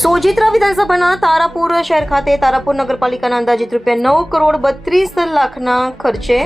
સોજિત્રા વિધાનસભાના તારાપુર શહેર ખાતે તારાપુર નગરપાલિકાના અંદાજિત રૂપિયા નવ કરોડ બત્રીસ લાખના ખર્ચે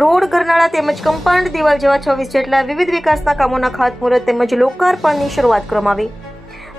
રોડ ગરનાળા તેમજ કમ્પાઉન્ડ દિવાલ જેવા છવ્વીસ જેટલા વિવિધ વિકાસના કામોના ખાતમુહૂર્ત તેમજ લોકાર્પણની શરૂઆત કરવામાં આવી.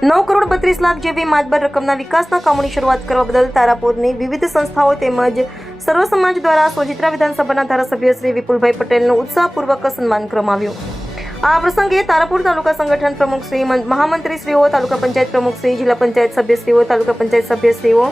નવ કરોડ બત્રીસ લાખ જેવી માતબર રકમના વિકાસના કામોની શરૂઆત કરવા બદલ તારાપુરની વિવિધ સંસ્થાઓ તેમજ સર્વ સમાજ દ્વારા સોજિત્રા વિધાનસભાના ધારાસભ્ય શ્રી વિપુલભાઈ પટેલનું ઉત્સાહપૂર્વક સન્માન કરવામાં આવ્યું. આ પ્રસંગે તારાપુર તાલુકા સંગઠન પ્રમુખ શ્રી મહામંત્રી શ્રીઓ તાલુકા પંચાયત પ્રમુખ શ્રી, જિલ્લા પંચાયત સભ્યશ્રીઓ, તાલુકા પંચાયત સભ્યશ્રીઓ,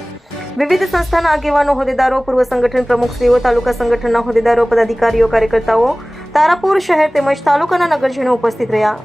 વિવિધ સંસ્થાના આગેવાનો, હોદ્દેદારો, પૂર્વ સંગઠન પ્રમુખશ્રીઓ, તાલુકા સંગઠનના હોદ્દેદારો, પદાધિકારીઓ, કાર્યકર્તાઓ તારાપુર શહેર તેમજ તાલુકાના નગરજનો ઉપસ્થિત રહ્યા.